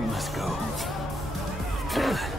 We must go.